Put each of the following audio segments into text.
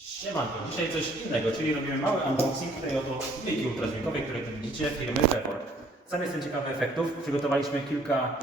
Siemanko, dzisiaj coś innego, czyli robimy mały unboxing tej oto myjki ultradźwiękowej, której tu widzicie, firmy Pepor. Sam jestem ciekawy efektów. Przygotowaliśmy kilka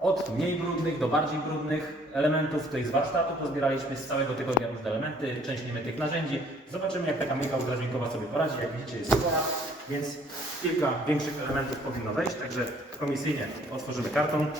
od mniej brudnych do bardziej brudnych elementów tutaj z warsztatu. Pozbieraliśmy z całego tygodnia różne elementy, część niemytych narzędzi. Zobaczymy jak taka myjka ultradźwiękowa sobie poradzi. Jak widzicie jest spora, więc kilka większych elementów powinno wejść. Także komisyjnie otworzymy karton.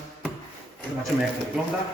Zobaczymy jak to wygląda.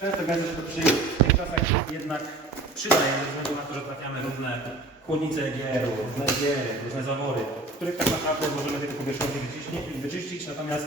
Często gęsto się to przy tych czasach jednak przydaje ze względu na to, że trafiamy różne chłodnice EGR, różne EGR, różne zawory, których tak naprawdę możemy tylko powierzchownie wyczyścić, wyczyścić natomiast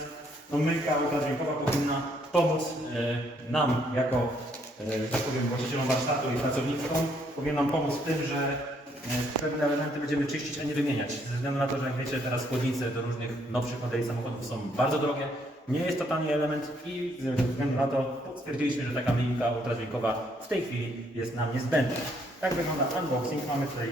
no, myjka ultradźwiękowa powinna pomóc e, nam jako, e, tak powiem, właścicielom warsztatu i pracownikom, powinna nam pomóc w tym, że e, pewne elementy będziemy czyścić, a nie wymieniać. Ze względu na to, że jak wiecie, teraz chłodnice do różnych nowszych modeli samochodów są bardzo drogie. Nie jest to tani element i ze względu na to stwierdziliśmy, że taka myjka ultradźwiękowa w tej chwili jest nam niezbędna. Tak wygląda unboxing. Mamy tutaj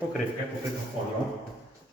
pokrywkę, pokrytą folią.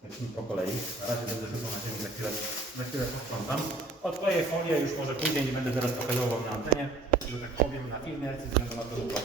Lecimy po kolei. Na razie będę rzucał na ziemię, za chwilę, za chwilę posprzątam. Odkleję folię, już może później, nie będę teraz pokazywał na antenie, że tak powiem, na filmie, ze względu na to, że to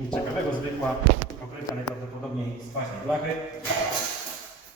nic ciekawego, zwykła pokryta najprawdopodobniej z kwaśnej blachy.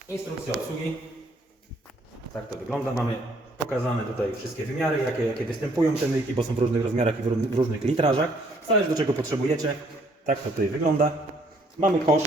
Instrukcja obsługi. Tak to wygląda. Mamy pokazane tutaj wszystkie wymiary, jakie, jakie występują te myjki, bo są w różnych rozmiarach i w w różnych litrażach. Zależy do czego potrzebujecie. Tak to tutaj wygląda. Mamy kosz,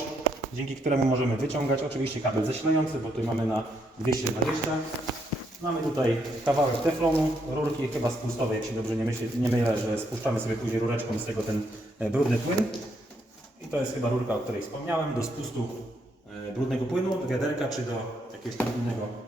dzięki któremu możemy wyciągać oczywiście kabel zasilający, bo tu mamy na 220. Mamy tutaj kawałek teflonu, rurki chyba spustowe, jak się dobrze nie, myśli, nie mylę, że spuszczamy sobie później rureczką z tego ten e, brudny płyn. I to jest chyba rurka, o której wspomniałem, do spustu e, brudnego płynu, do wiaderka czy do jakiegoś tam innego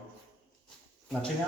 naczynia.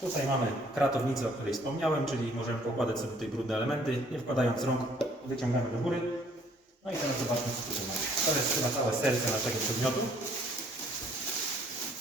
Tutaj mamy kratownicę, o której wspomniałem, czyli możemy pokładać sobie tutaj brudne elementy, nie wkładając rąk, wyciągamy do góry. No i teraz zobaczmy, co tutaj mamy. To jest chyba całe serce naszego przedmiotu.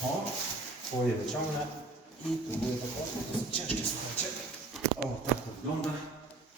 O, foję wyciągnę i próbuję to. To jest ciężkie, słuchajcie. O, tak to wygląda.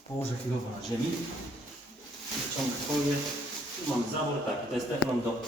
Położę chwilowo na ziemi. Wyciągnę folię. Tu mamy zawór, tak, to jest teflon do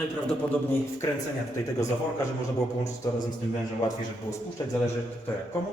najprawdopodobniej wkręcenia tutaj tego zaworka, żeby można było połączyć to razem z tym wężem łatwiej, żeby było spuszczać, zależy kto jak komu.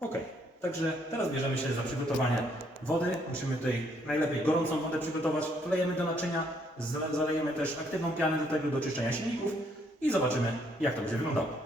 Ok, także teraz bierzemy się za przygotowanie wody. Musimy tutaj najlepiej gorącą wodę przygotować. Wlejemy do naczynia, zale- zalejemy też aktywną pianę do tego do czyszczenia silników i zobaczymy jak to będzie wyglądało.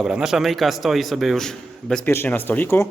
Dobra, nasza myjka stoi sobie już bezpiecznie na stoliku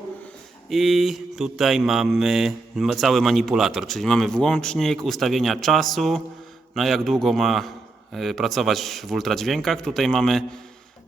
i tutaj mamy cały manipulator, czyli mamy włącznik ustawienia czasu, na jak długo ma e, pracować w ultradźwiękach. Tutaj mamy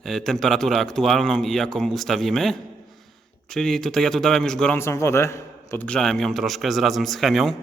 e, temperaturę aktualną i jaką ustawimy. Czyli tutaj ja tu dałem już gorącą wodę, podgrzałem ją troszkę z razem z chemią,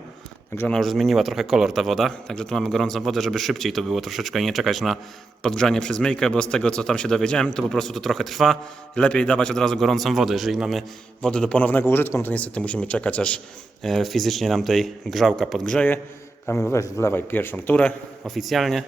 także ona już zmieniła trochę kolor ta woda, także tu mamy gorącą wodę, żeby szybciej to było troszeczkę i nie czekać na podgrzanie przez myjkę, bo z tego co tam się dowiedziałem, to po prostu to trochę trwa. Lepiej dawać od razu gorącą wodę. Jeżeli mamy wodę do ponownego użytku, no to niestety musimy czekać, aż e, fizycznie nam tej grzałka podgrzeje. Kamil, weź wlewaj pierwszą turę oficjalnie.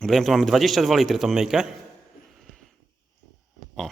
Wlejemy, tu mamy 22 litry tą myjkę. O,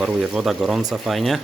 paruje woda gorąca, fajnie.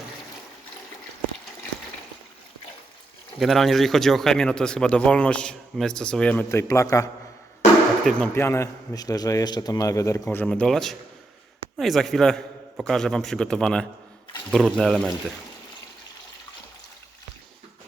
Generalnie jeżeli chodzi o chemię, no to jest chyba dowolność. My stosujemy tutaj plaka, aktywną pianę. Myślę, że jeszcze to małe wiaderko możemy dolać. No i za chwilę pokażę Wam przygotowane brudne elementy.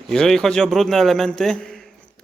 Jeżeli chodzi o brudne elementy,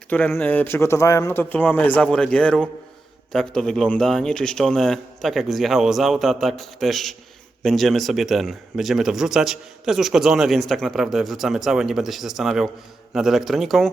które e, przygotowałem, no to tu mamy zawór EGR-u. Tak to wygląda, nieczyszczone, tak jak zjechało z auta, tak też będziemy sobie ten, będziemy to wrzucać. To jest uszkodzone, więc tak naprawdę wrzucamy całe, nie będę się zastanawiał nad elektroniką.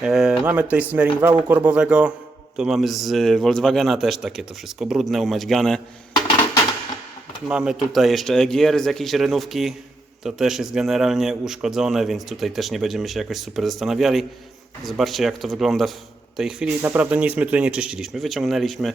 E, mamy tutaj steamering wału korbowego, tu mamy z Volkswagena też takie to wszystko brudne, umaćgane. Mamy tutaj jeszcze EGR z jakiejś renówki. To też jest generalnie uszkodzone, więc tutaj też nie będziemy się jakoś super zastanawiali. Zobaczcie jak to wygląda w tej chwili. Naprawdę nic my tutaj nie czyściliśmy. Wyciągnęliśmy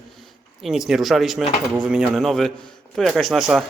i nic nie ruszaliśmy, bo był wymieniony nowy. Tu jakaś nasza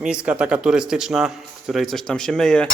miska taka turystyczna, w której coś tam się myje.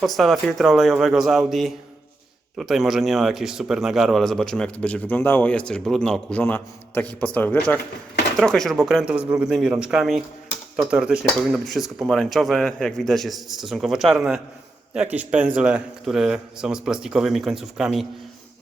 Podstawa filtra olejowego z Audi. Tutaj może nie ma jakiegoś super nagaru, ale zobaczymy jak to będzie wyglądało. Jest też brudna, okurzona w takich podstawowych rzeczach. Trochę śrubokrętów z brudnymi rączkami. To teoretycznie powinno być wszystko pomarańczowe. Jak widać jest stosunkowo czarne. jakieś pędzle, które są z plastikowymi końcówkami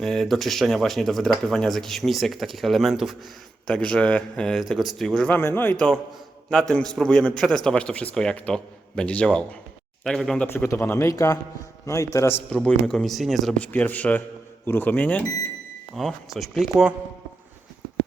e, do czyszczenia właśnie, do wydrapywania z jakichś misek, takich elementów, także e, tego co tutaj używamy. No i to na tym spróbujemy przetestować to wszystko, jak to będzie działało. Tak wygląda przygotowana myjka. No i teraz spróbujmy komisyjnie zrobić pierwsze uruchomienie. O, coś klikło.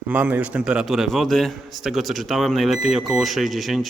Mamy już temperaturę wody. Z tego co czytałem, najlepiej około 60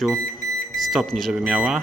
stopni, żeby miała.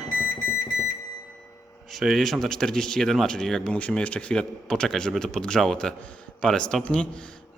60 a 41 ma, czyli jakby musimy jeszcze chwilę poczekać, żeby to podgrzało te parę stopni.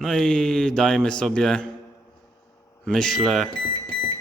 No i dajmy sobie, myślę,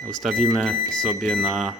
ustawimy sobie na,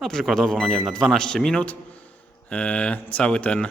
no przykładowo, no nie wiem, na 12 minut. E, cały ten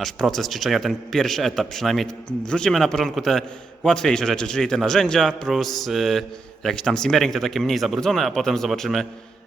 nasz proces czyszczenia, ten pierwszy etap przynajmniej, wrzucimy na początku te łatwiejsze rzeczy, czyli te narzędzia plus y, jakiś tam simmering, te takie mniej zabrudzone, a potem zobaczymy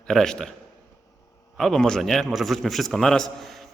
resztę. Albo może nie, może wrzućmy wszystko naraz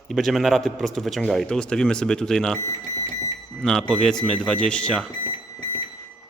i będziemy na raty po prostu wyciągali. To ustawimy sobie tutaj na, na powiedzmy 20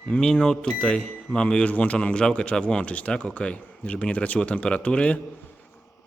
minut. Tutaj mamy już włączoną grzałkę, trzeba włączyć, tak? Ok, żeby nie traciło temperatury.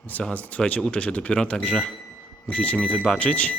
Słucha- Słuchajcie, uczę się dopiero, także musicie mi wybaczyć.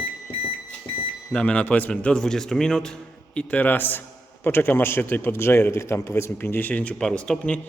Damy na powiedzmy do 20 minut i teraz poczekam aż się tutaj podgrzeje do tych tam powiedzmy 50 paru stopni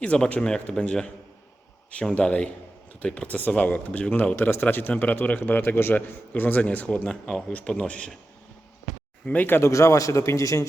i zobaczymy jak to będzie się dalej tutaj procesowało, jak to będzie wyglądało. Teraz traci temperaturę chyba dlatego, że urządzenie jest chłodne. O, już podnosi się. Myjka dogrzała się do 50,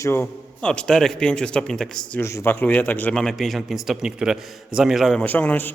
no 4-5 stopni, tak już wachluje, także mamy 55 stopni, które zamierzałem osiągnąć.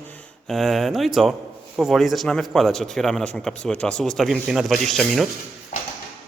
E, no i co? Powoli zaczynamy wkładać. Otwieramy naszą kapsułę czasu, ustawimy tutaj na 20 minut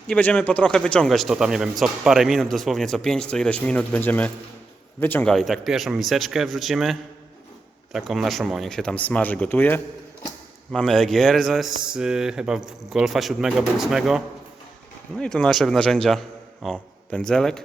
i będziemy po trochę wyciągać to tam, nie wiem, co parę minut, dosłownie co 5, co ileś minut będziemy wyciągali. Tak, pierwszą miseczkę wrzucimy, taką naszą, o, niech się tam smaży, gotuje. Mamy EGR z, y, chyba Golfa 7 albo 8. No i tu nasze narzędzia. O, pędzelek.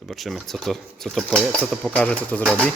Zobaczymy, co to, co to, poje, co to pokaże, co to zrobi.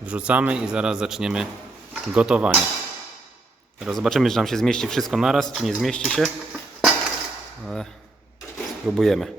Wrzucamy i zaraz zaczniemy gotowanie. Teraz zobaczymy, czy nam się zmieści wszystko naraz, czy nie zmieści się. Ale spróbujemy.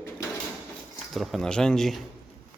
Trochę narzędzi.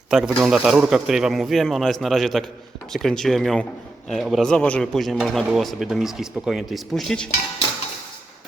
Tak wygląda ta rurka, o której Wam mówiłem. Ona jest na razie tak, przykręciłem ją e, obrazowo, żeby później można było sobie do miski spokojnie tej spuścić.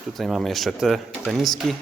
Tutaj mamy jeszcze te, te miski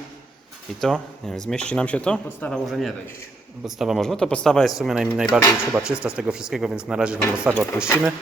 i to. Nie wiem, zmieści nam się to? Podstawa może nie wejść. Podstawa może. No to podstawa jest w sumie naj, najbardziej chyba czysta z tego wszystkiego, więc na razie tą podstawę odpuścimy.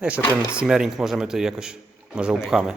A jeszcze ten simmering możemy tutaj jakoś, może upchamy.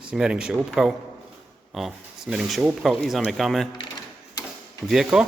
Simmering się upchał. O, simmering się upchał i zamykamy wieko.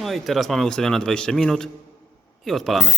No i teraz mamy ustawione na 20 minut i odpalamy.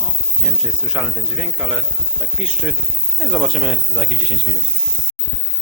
O, nie wiem czy jest słyszalny ten dźwięk, ale tak piszczy. No i zobaczymy za jakieś 10 minut.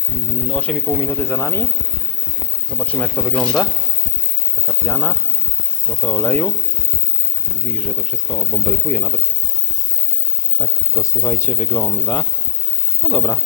Mm, 8,5 minuty za nami. Zobaczymy jak to wygląda. Taka piana, trochę oleju. Widzisz, że to wszystko obąbelkuje nawet. Tak to słuchajcie wygląda. No dobra,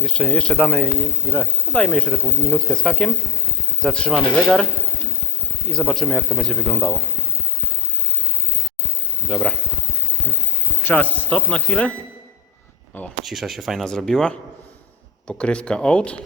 jeszcze, jeszcze damy ile? No dajmy jeszcze tę minutkę z hakiem. Zatrzymamy zegar i zobaczymy jak to będzie wyglądało. Dobra. Czas stop na chwilę. O, cisza się fajna zrobiła. Pokrywka oat.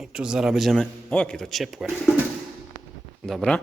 I tu zaraz będziemy. O, jakie to ciepłe. Dobra.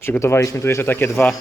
Przygotowaliśmy tu jeszcze takie dwa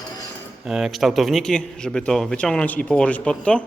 e, kształtowniki, żeby to wyciągnąć i położyć pod to.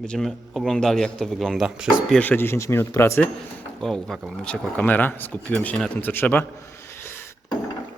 Będziemy oglądali, jak to wygląda przez pierwsze 10 minut pracy. O, uwaga, bo mi uciekła kamera. Skupiłem się na tym, co trzeba.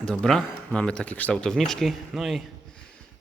Dobra, mamy takie kształtowniczki. No i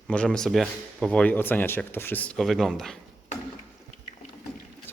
możemy sobie powoli oceniać, jak to wszystko wygląda.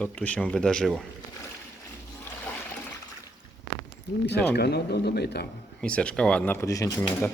Co tu się wydarzyło. No, miseczka, no, no do myta. Miseczka ładna po 10 minutach.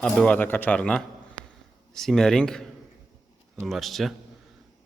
A była taka czarna. Simmering. Zobaczcie.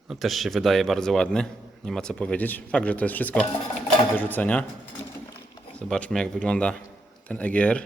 No też się wydaje bardzo ładny. Nie ma co powiedzieć. Fakt, że to jest wszystko do wyrzucenia. Zobaczmy jak wygląda ten EGR.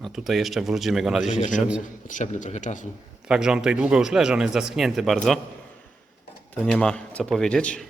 No tutaj jeszcze wrócimy go na 10 Jeszcze minut. Potrzebny trochę czasu. Fakt, że on tutaj długo już leży, on jest zaschnięty bardzo. To nie ma co powiedzieć.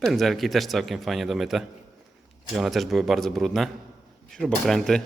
Pędzelki też całkiem fajnie domyte. I one też były bardzo brudne. Śrubokręty.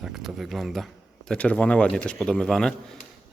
Tak to wygląda. Te czerwone ładnie też podomywane.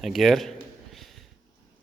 EGR.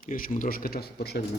Jeszcze mu troszkę czasu potrzebny.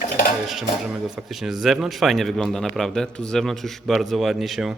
Także jeszcze możemy go faktycznie z zewnątrz fajnie wygląda naprawdę. Tu z zewnątrz już bardzo ładnie się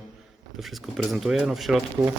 to wszystko prezentuje. No w środku,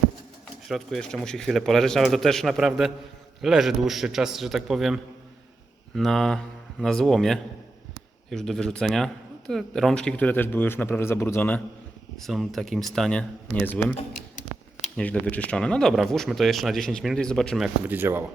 w środku jeszcze musi chwilę poleżeć, ale to też naprawdę leży dłuższy czas, że tak powiem, na, na złomie już do wyrzucenia. Te rączki, które też były już naprawdę zabrudzone, są w takim stanie niezłym, nieźle wyczyszczone. No dobra, włóżmy to jeszcze na 10 minut i zobaczymy, jak to będzie działało.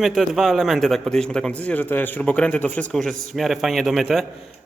My te dwa elementy, tak podjęliśmy taką decyzję, że te śrubokręty to wszystko już jest w miarę fajnie domyte,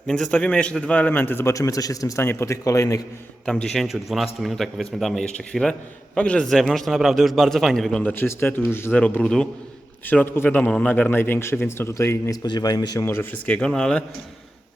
więc zostawimy jeszcze te dwa elementy, zobaczymy co się z tym stanie po tych kolejnych tam 10-12 minutach, powiedzmy damy jeszcze chwilę. Fakt, że z zewnątrz to naprawdę już bardzo fajnie wygląda, czyste, tu już zero brudu. W środku wiadomo, no nagar największy, więc no tutaj nie spodziewajmy się może wszystkiego, no ale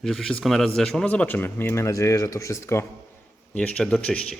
że wszystko naraz zeszło, no zobaczymy. Miejmy nadzieję, że to wszystko jeszcze doczyści.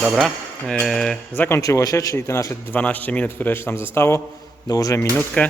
Dobra, e, zakończyło się, czyli te nasze 12 minut, które jeszcze tam zostało. Dołożyłem minutkę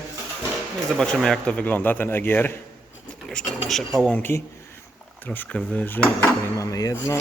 No i zobaczymy jak to wygląda, ten EGR. Jeszcze nasze pałąki. Troszkę wyżej, tutaj mamy jedno,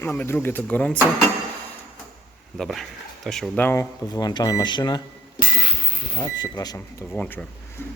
mamy drugie, to gorące. Dobra, to się udało, to wyłączamy maszynę. A, przepraszam, to włączyłem.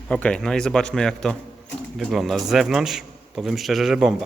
Ok, no i zobaczmy jak to wygląda. Z zewnątrz powiem szczerze, że bomba.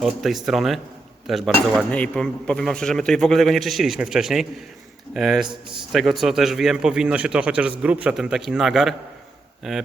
Od tej strony też bardzo ładnie i powiem Wam szczerze, my tutaj w ogóle tego nie czyściliśmy wcześniej. E, Z tego co też wiem, powinno się to chociaż z grubsza, ten taki nagar,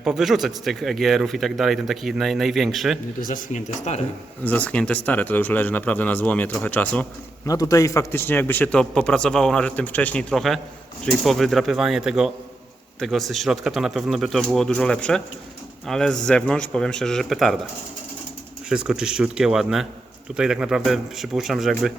powyrzucać z tych EGR-ów i tak dalej, ten taki naj, największy. No to zaschnięte stare. Zaschnięte stare, to już leży naprawdę na złomie trochę czasu. No tutaj faktycznie jakby się to popracowało nad tym wcześniej trochę, czyli powydrapywanie tego, tego ze środka, to na pewno by to było dużo lepsze, ale z zewnątrz powiem szczerze, że petarda. Wszystko czyściutkie, ładne. Tutaj tak naprawdę przypuszczam, że jakby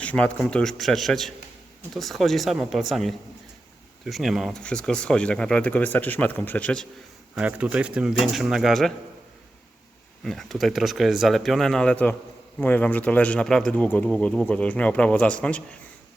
szmatką to już przetrzeć, no to schodzi samo palcami. To już nie ma, to wszystko schodzi, tak naprawdę tylko wystarczy szmatką przetrzeć. A jak tutaj w tym większym nagarze, nie, tutaj troszkę jest zalepione, no ale to mówię Wam, że to leży naprawdę długo, długo, długo, to już miało prawo zaschnąć.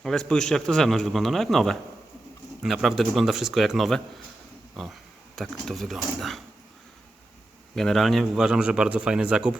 Ale spójrzcie jak to zewnątrz wygląda, no jak nowe. Naprawdę wygląda wszystko jak nowe. O, tak to wygląda. Generalnie uważam, że bardzo fajny zakup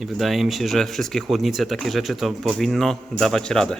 i wydaje mi się, że wszystkie chłodnice, takie rzeczy to powinno dawać radę,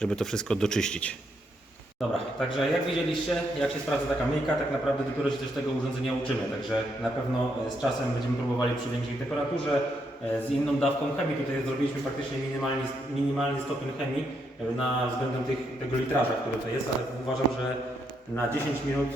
żeby to wszystko doczyścić. Dobra, także jak widzieliście, jak się sprawdza taka myjka, tak naprawdę dopiero się też tego urządzenia uczymy. Także na pewno e, z czasem będziemy próbowali przy większej temperaturze, e, z inną dawką chemii. Tutaj zrobiliśmy praktycznie minimalny, minimalny stopień chemii e, na względem tych, tego litraża, który to jest, ale uważam, że na 10 minut,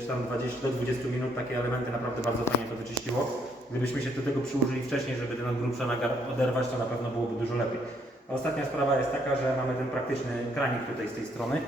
czy tam 20 do 20 minut takie elementy naprawdę bardzo fajnie to wyczyściło. Gdybyśmy się do tego przyłożyli wcześniej, żeby ten grubszy nagar oderwać, to na pewno byłoby dużo lepiej. Ostatnia sprawa jest taka, że mamy ten praktyczny kranik tutaj z tej strony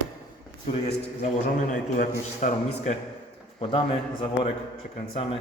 który jest założony, no i tu jakąś starą miskę wkładamy, zaworek przekręcamy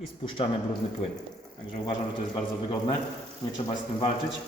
i spuszczamy brudny płyn. Także uważam, że to jest bardzo wygodne, nie trzeba z tym walczyć.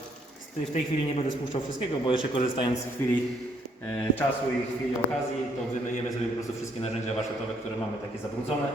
W tej chwili nie będę spuszczał wszystkiego, bo jeszcze korzystając z chwili e, czasu i chwili okazji, to wymyjemy sobie po prostu wszystkie narzędzia warsztatowe, które mamy takie zabrudzone,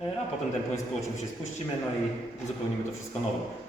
e, a potem ten płyn oczywiście spuścimy, no i uzupełnimy to wszystko nowym.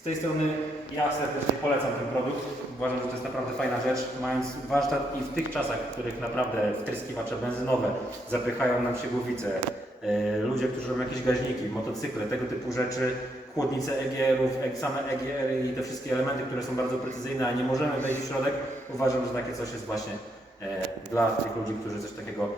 Z tej strony ja serdecznie polecam ten produkt. Uważam, że to jest naprawdę fajna rzecz. Mając warsztat i w tych czasach, w których naprawdę wtryskiwacze benzynowe zapychają nam się głowice, e, ludzie, którzy robią jakieś gaźniki, motocykle, tego typu rzeczy, chłodnice EGR-ów, same EGR i te wszystkie elementy, które są bardzo precyzyjne, a nie możemy wejść w środek, uważam, że takie coś jest właśnie e, dla tych ludzi, którzy coś takiego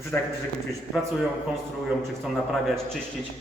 przy takim czymś pracują, konstruują, czy chcą naprawiać, czyścić.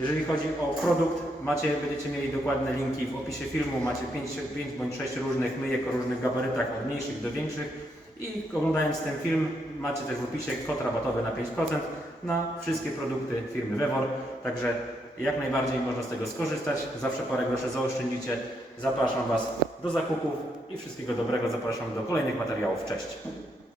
Jeżeli chodzi o produkt, macie, będziecie mieli dokładne linki w opisie filmu. Macie 5, 5 bądź 6 różnych myjek o różnych gabarytach, od mniejszych do większych. I oglądając ten film, macie też w opisie kod rabatowy na 5% na wszystkie produkty firmy Wewor. Także jak najbardziej można z tego skorzystać. Zawsze parę groszy zaoszczędzicie. Zapraszam Was do zakupów i wszystkiego dobrego. Zapraszam do kolejnych materiałów. Cześć!